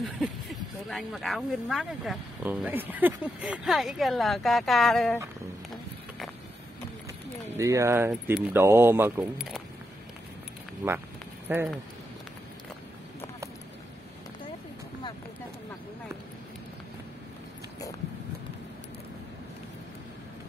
Tuấn Anh mặc áo nguyên mác ấy cả ừ. Hai cái là ca ca đây Ừ. đi à, tìm đồ mà cũng mặc thế. Tết thì không mặc thì ta còn mặc cái này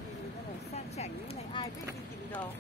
Nhìn nó phải sang chảnh như này ai biết đi tìm đồ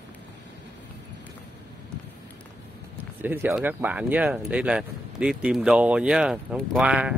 giới thiệu các bạn nhé đây là đi tìm đồ nhá. Hôm qua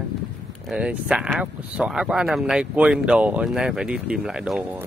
ờ, xã xóa quá năm nay quên đồ hôm nay phải đi tìm lại đồ.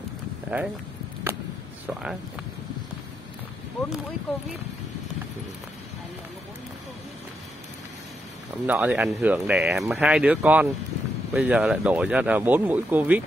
Đấy xóa mũi covid. Bốn mũi covid. Hôm nọ thì ảnh hưởng đẻ mà hai đứa con. Bây giờ lại đổ ra là bốn mũi covid.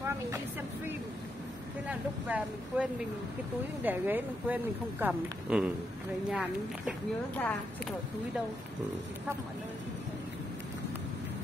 Qua mình đi xem phim thế là lúc về mình quên mình cái túi mình để ghế mình quên mình không cầm ừ. về nhà mình chợt nhớ ra chứ rồi túi đâu Ừ. Khắp mọi nơi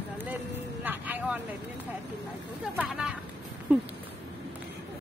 giờ lên lại ion để liên hệ tìm lại túi các bạn